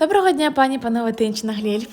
Доброго дня, пані панове інші наглі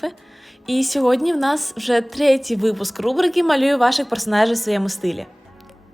І сьогодні в нас вже третій випуск рубрики Малюю ваших персонажів в своєму стилі.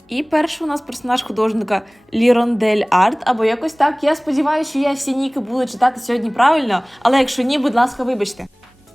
І перший у нас персонаж художника Лірондель Арт, або якось так. Я сподіваюся, що я всі ніки буду читати сьогодні правильно, але якщо ні, будь ласка, вибачте.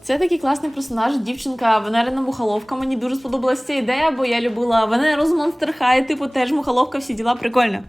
Це такий класний персонаж, дівчинка Венерина Мухоловка. Мені дуже сподобалася ця ідея, бо я любила Венеру з Monster High, типу теж Мухоловка, всі діла прикольно.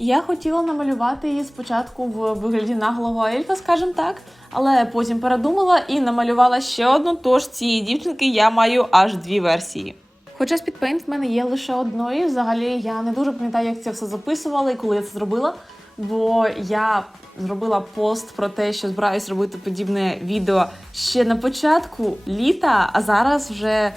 Я хотіла намалювати її спочатку в вигляді наглого ельфа, скажімо так, але потім передумала і намалювала ще одну. Тож цієї дівчинки я маю аж дві версії. Хоча спідпейнт в мене є лише одної. Взагалі я не дуже пам'ятаю, як це все записувала і коли я це зробила. Бо я зробила пост про те, що збираюсь робити подібне відео ще на початку літа, а зараз вже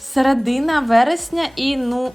середина вересня, і ну.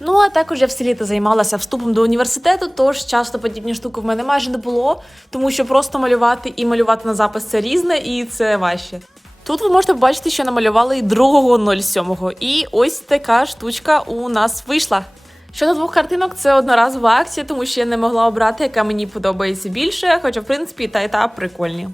Ну, а також я все літо займалася вступом до університету, тож часто подібні штуки в мене майже не було, тому що просто малювати і малювати на запис це різне, і це важче. Тут ви можете побачити, що намалювали 2.07, і ось така штучка у нас вийшла. Щодо двох картинок, це одноразова акція, тому що я не могла обрати, яка мені подобається більше, хоча, в принципі, та і та прикольні.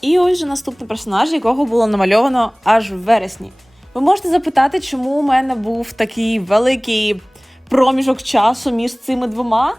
І ось же наступний персонаж, якого було намальовано аж в вересні. Ви можете запитати, чому у мене був такий великий проміжок часу між цими двома.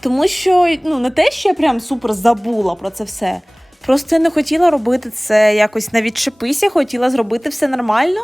Тому що ну не те, що я прям супер забула про це все. Просто я не хотіла робити це якось на відчепися, хотіла зробити все нормально.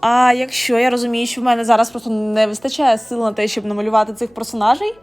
А якщо я розумію, що в мене зараз просто не вистачає сил на те, щоб намалювати цих персонажей,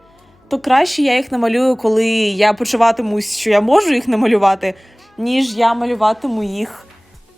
то краще я їх намалюю, коли я почуватимусь, що я можу їх намалювати, ніж я малюватиму їх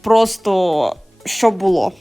просто щоб було.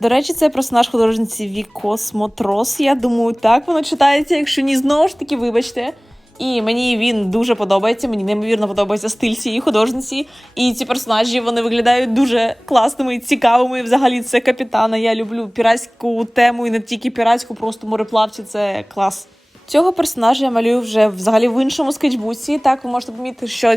До речі, це персонаж художниці Вікосмотрос. Я думаю, так воно читається. Якщо ні, знову ж таки, вибачте. І мені він дуже подобається. Мені неймовірно подобається стиль цієї художниці. І ці персонажі вони виглядають дуже класними і цікавими. Взагалі це капітана. Я люблю піратську тему і не тільки піратську, просто мореплавці. Це клас. Цього персонажа я малюю вже взагалі в іншому скетчбуці. Так, ви можете помітити, що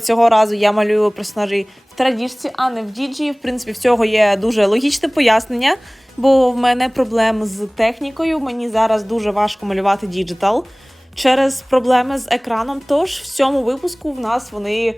цього разу я малюю персонажей в традіжці, а не в діджі. В принципі, в цього є дуже логічне пояснення, бо в мене проблем з технікою. Мені зараз дуже важко малювати діджитал через проблеми з екраном. Тож в цьому випуску в нас вони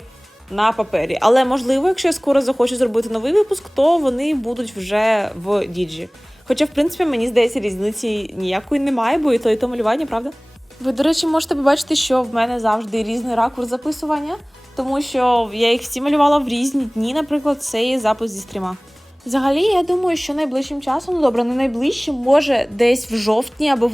на папері. Але можливо, якщо я скоро захочу зробити новий випуск, то вони будуть вже в діджі. Хоча, в принципі, мені здається, різниці ніякої немає, бо і то, і то малювання, правда? Ви, до речі, можете побачити, що в мене завжди різний ракурс записування, тому що я їх всі малювала в різні дні, наприклад, це є запис зі стріма. Взагалі, я думаю, що найближчим часом, ну добре, не найближчим, може десь в жовтні або в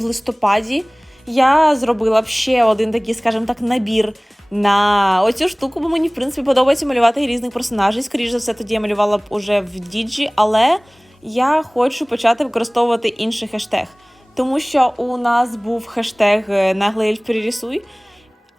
листопаді я зробила б ще один такий, скажімо так, набір на оцю штуку, бо мені в принципі подобається малювати різних персонажей. Скоріше за все, тоді я малювала б уже в діджі, але я хочу почати використовувати інший хештег. Тому що у нас був хештег наглий ельф перерісуй,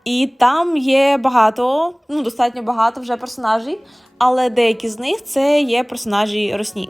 і там є багато, ну достатньо багато вже персонажів, але деякі з них це є персонажі росні.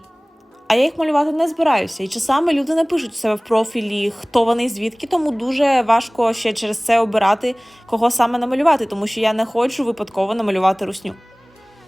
А я їх малювати не збираюся. І часами люди не пишуть у себе в профілі, хто вони звідки, тому дуже важко ще через це обирати, кого саме намалювати, тому що я не хочу випадково намалювати русню.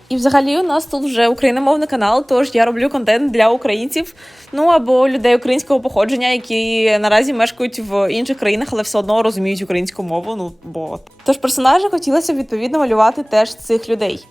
І взагалі у нас тут вже україномовний канал, тож я роблю контент для українців, ну або людей українського походження, які наразі мешкають в інших країнах, але все одно розуміють українську мову. Ну бо тож персонажі хотілося відповідно малювати теж цих людей.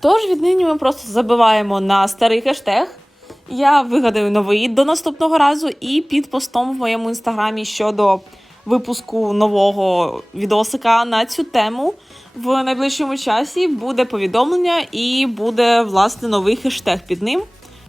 Тож віднині ми просто забиваємо на старий хештег. Я вигадаю новий до наступного разу, і під постом в моєму інстаграмі щодо випуску нового відосика на цю тему в найближчому часі буде повідомлення і буде власне новий хештег під ним.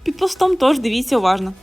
Під постом, тож дивіться уважно.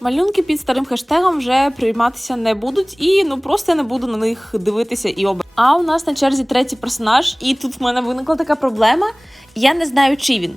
Малюнки під старим хештегом вже прийматися не будуть, і ну просто я не буду на них дивитися і обрати. А у нас на черзі третій персонаж, і тут в мене виникла така проблема. Я не знаю, чи він.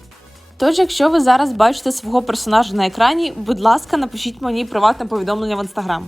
Тож, якщо ви зараз бачите свого персонажа на екрані, будь ласка, напишіть мені приватне повідомлення в інстаграм.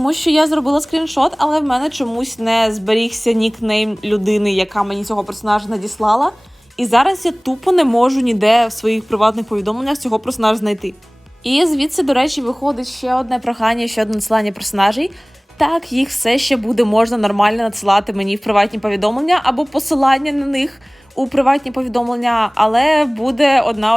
Тому що я зробила скріншот, але в мене чомусь не зберігся нікнейм людини, яка мені цього персонажа надіслала. І зараз я тупо не можу ніде в своїх приватних повідомленнях цього персонажа знайти. І звідси, до речі, виходить ще одне прохання, ще одне надсилання персонажей. Так, їх все ще буде можна нормально надсилати мені в приватні повідомлення або посилання на них у приватні повідомлення, але буде одна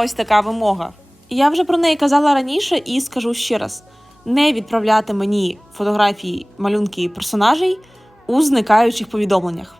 ось така вимога. Я вже про неї казала раніше і скажу ще раз: не відправляти мені фотографії, малюнки персонажей у зникаючих повідомленнях.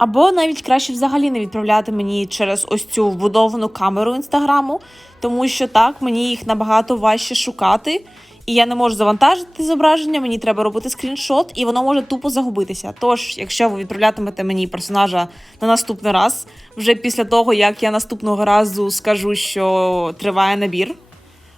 Або навіть краще взагалі не відправляти мені через ось цю вбудовану камеру інстаграму, тому що так мені їх набагато важче шукати, і я не можу завантажити зображення, мені треба робити скріншот, і воно може тупо загубитися. Тож, якщо ви відправлятимете мені персонажа на наступний раз, вже після того як я наступного разу скажу, що триває набір.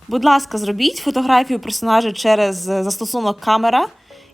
Будь ласка, зробіть фотографію персонажа через застосунок камера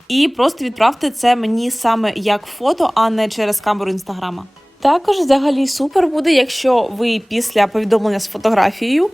і просто відправте це мені саме як фото, а не через камеру інстаграма. Також взагалі супер буде, якщо ви після повідомлення з фотографією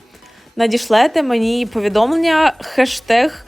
надішлете мені повідомлення, хештег,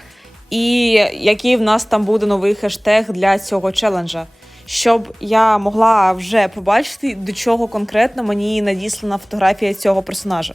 і який в нас там буде новий хештег для цього челенджа, щоб я могла вже побачити, до чого конкретно мені надіслана фотографія цього персонажа.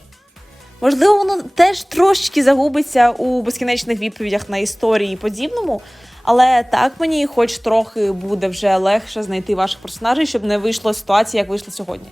Можливо, воно теж трошечки загубиться у безкінечних відповідях на історії і подібному. Але так мені хоч трохи буде вже легше знайти ваших персонажів, щоб не вийшло ситуація, як вийшло сьогодні.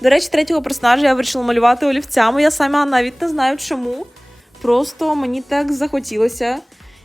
До речі, третього персонажа я вирішила малювати олівцями. Я сама навіть не знаю чому. Просто мені так захотілося.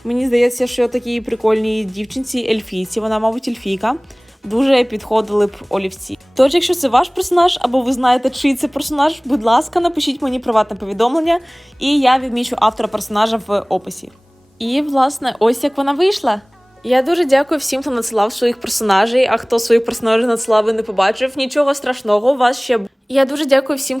Мені здається, що такій прикольній дівчинці ельфійці, вона, мабуть, ельфійка, дуже підходили б олівці. Тож, якщо це ваш персонаж, або ви знаєте, чий це персонаж, будь ласка, напишіть мені приватне повідомлення, і я відмічу автора персонажа в описі. І, власне, ось як вона вийшла. Я дуже дякую всім, хто надсилав своїх персонажей, а хто своїх персонажей надсилав і не побачив. Нічого страшного, у вас ще. б- Я дуже дякую всім,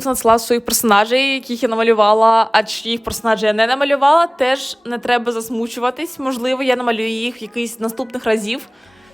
хто надсилав своїх персонажей, яких я намалювала, а чиїх персонажей я не намалювала. Теж не треба засмучуватись. Можливо, я намалюю їх в якийсь наступних разів.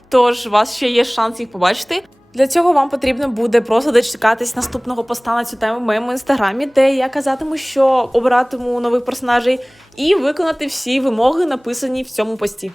Тож у вас ще є шанс їх побачити. Для цього вам потрібно буде просто дочекатись наступного поста на цю тему в моєму інстаграмі, де я казатиму, що обиратиму нових персонажей, і виконати всі вимоги, написані в цьому пості.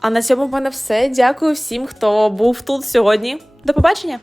А на цьому в мене все. Дякую всім, хто був тут сьогодні. До побачення!